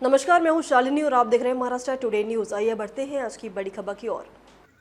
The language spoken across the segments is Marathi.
नमस्कार मैं हूं शालिनी और आप देख रहे हैं महाराष्ट्र टुडे न्यूज आइए बढ़ते हैं आज की बड़ी खबर की ओर।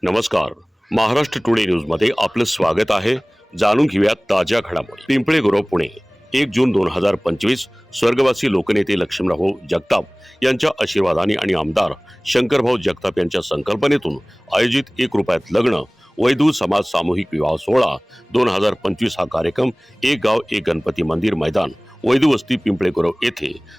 नमस्कार महाराष्ट्र टुडे न्यूजमध्ये आपलं स्वागत आहे। जाणून घेऊयात ताज्या घडामोडी। पिंपळे गुरव पुणे। एक जून दोन हजार पंचवीस स्वर्गवासी लोकनेते लक्ष्मीराव जगताप यांच्या आशीर्वादाने आणि आमदार शंकरभाऊ जगताप यांच्या संकल्पनेतून आयोजित एक रुपयात लग्न वैदू समाज सामूहिक विवाह सोहळा दोन हजार पंचवीस हा कार्यक्रम एक गाव एक गणपती मंदिर मैदान वैदू वस्ती पिंपळे गुरव येथे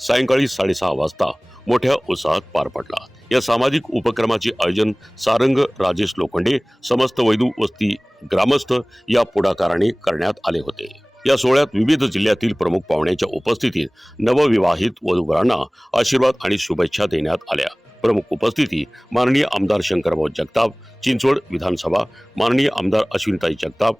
सायंकाळी साडेसहा वाजता मोठ्या उत्साहात पार पडला. या सामाजिक उपक्रमाचे आयोजन सारंग राजेश लोखंडे समस्त वैदू वस्ती ग्रामस्थ या पुढाकाराने करण्यात आले होते. या सोहळ्यात विविध जिल्ह्यातील प्रमुख पाहुण्यांच्या उपस्थितीत नवविवाहित वधूवरांना आशीर्वाद आणि शुभेच्छा देण्यात आल्या. प्रमुख उपस्थिती माननीय आमदार शंकरभाऊ जगताप चिंचवड विधानसभा माननीय आमदार अश्विनताई जगताप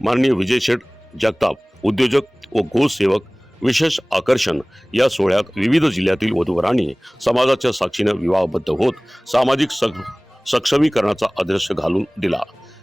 माननीय विजय शेठ जगताप उद्योजक व गोसेवक विशेष आकर्षण या सोहळ्यात विविध जिल्ह्यातील वधूवरांनी समाजाच्या साक्षीनं विवाहबद्ध होत सामाजिक सक- सक्षमीकरणाचा आदर्श घालून दिला.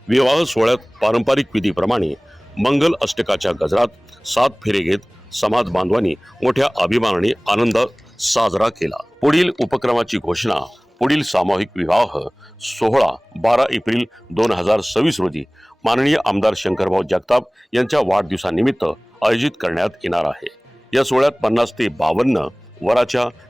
विवाह सोहळ्यात पारंपरिक विधीप्रमाणे मंगल अष्टकाच्या गजरात सात फेरे घेत समाज बांधवांनी मोठ्या अभिमानाने आनंद साजरा केला. पुढील उपक्रमाची घोषणा पुढील सामूहिक विवाह सोहळा बारा एप्रिल दोन हजार सव्वीस रोजी माननीय आमदार शंकरभाऊ जगताप यांच्या वाढदिवसानिमित्त आयोजित करण्यात येणार आहे. या सोहळ्यात पन्नास ते बावन्न वराच्या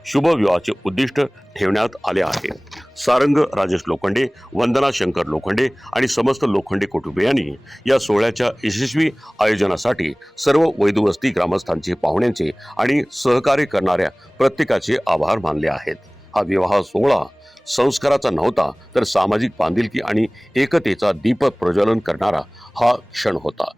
शुभविवाहाचे उद्दिष्ट ठेवण्यात आले आहे. सारंग राजेश लोखंडे वंदना शंकर लोखंडे आणि समस्त लोखंडे कुटुंबियांनी या सोहळ्याच्या यशस्वी आयोजनासाठी सर्व वैदुवस्ती ग्रामस्थांचे पाहुण्यांचे आणि सहकार्य करणाऱ्या प्रत्येकाचे आभार मानले आहेत. हा विवाह सोहळा संस्काराचा नव्हता तर सामाजिक बांधिलकी आणि एकतेचा दीप प्रज्वलन करणारा हा क्षण होता.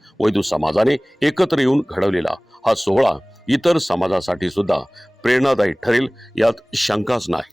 वैदू समाजाने एकत्र येऊन घडवलेला हा सोहळा इतर समाजासाठी सुद्धा प्रेरणादायी ठरेल यात शंकाच नाही.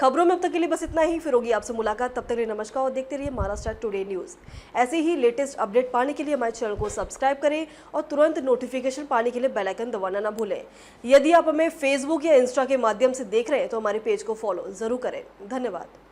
खबरों में अब तक के लिए बस इतना ही। फिर होगी आपसे मुलाकात। तब तक लिए नमस्कार और देखते रहिए महाराष्ट्र टुडे न्यूज़ ऐसे ही लेटेस्ट अपडेट पाने के लिए हमारे चैनल को सब्सक्राइब करें और तुरंत नोटिफिकेशन पाने के लिए बेल आइकन दबाना ना भूलें। यदि आप हमें फेसबुक या इंस्टा के माध्यम से देख रहे हैं तो हमारे पेज को फॉलो ज़रूर करें। धन्यवाद।